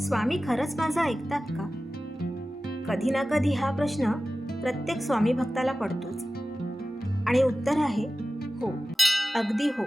स्वामी खरंच माझं ऐकतात का? कधी ना कधी हा प्रश्न प्रत्येक स्वामी भक्ताला पडतोच. आणि उत्तर आहे हो. अगदी हो.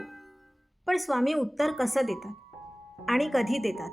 पण स्वामी उत्तर कसं देतात? आणि कधी देतात?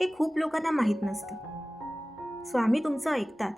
हे खूप लोकांना माहीत नसतं. स्वामी तुमचं ऐकतात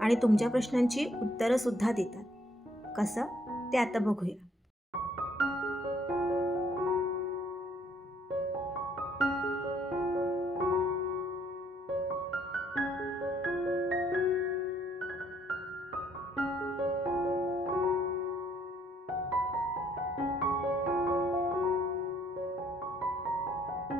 आणि तुमच्या प्रश्नांची उत्तरंसुद्धा देतात. कसं? ते आता बघूया.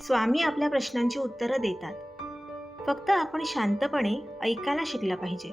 स्वामी आपल्या प्रश्नांची उत्तरं देतात. फक्त आपण शांतपणे ऐकायला शिकलं पाहिजे.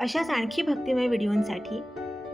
अशाच आणखी भक्तिमय व्हिडिओंसाठी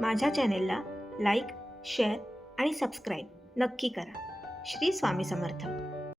माझ्या चॅनेलला लाईक शेअर आणि सबस्क्राईब नक्की करा. श्री स्वामी समर्थ.